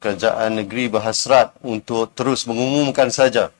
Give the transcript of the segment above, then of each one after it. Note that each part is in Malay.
kerajaan negeri berhasrat untuk terus mengumumkan saja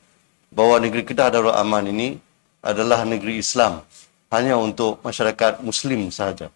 bahawa negeri Kedah Darul Aman ini adalah negeri Islam hanya untuk masyarakat Muslim sahaja.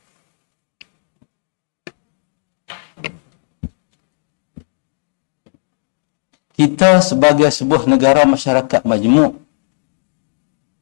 kita sebagai sebuah negara masyarakat majmuk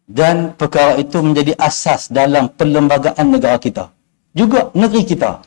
dan perkara itu menjadi asas dalam perlembagaan negara kita juga negeri kita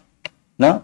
nah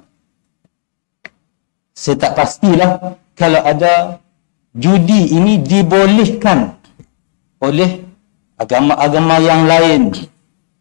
saya tak pastilah kalau ada judi ini dibolehkan oleh agama-agama yang lain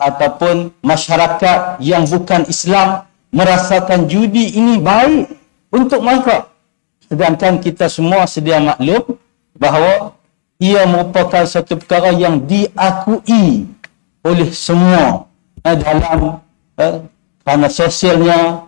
ataupun masyarakat yang bukan Islam merasakan judi ini baik untuk mereka. Sedangkan kita semua sedia maklum bahawa ia merupakan satu perkara yang diakui oleh semua eh, dalam eh, kerana sosialnya,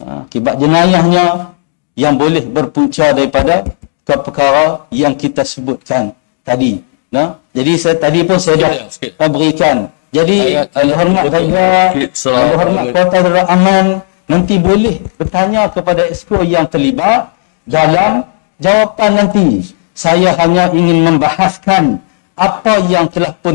eh, akibat jenayahnya yang boleh berpunca daripada perkara yang kita sebutkan tadi. Nah, jadi saya tadi pun saya dah berikan. Jadi, hormat saya, hormat Kota Darul Aman, nanti boleh bertanya kepada exco yang terlibat dalam jawapan nanti. Saya hanya ingin membahaskan apa yang telah pun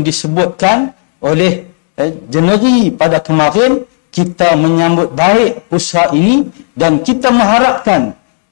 disebutkan oleh eh, Jeneri pada kemarin. Kita menyambut baik usaha ini dan kita mengharapkan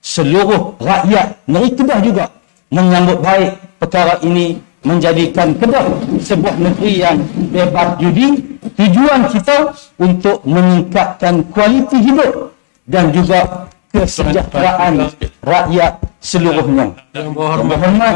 seluruh rakyat negeri Kedah juga menyambut baik perkara ini menjadikan Kedah sebuah negeri yang bebas judi tujuan kita untuk meningkatkan kualiti hidup dan juga kesejahteraan rakyat seluruhnya. Yang berhormat, berhormat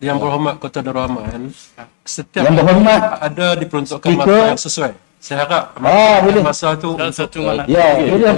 yang berhormat Kota Darul Aman, setiap Yang berhormat ada diperuntukkan masa yang sesuai. Saya harap Ah, boleh. masa tu satu malam. Ya, boleh.